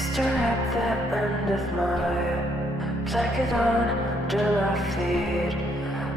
Just at the end of my blanket on, drill our feet.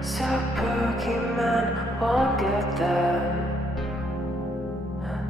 So Boogie Man won't get them.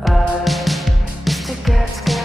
I used to get scared.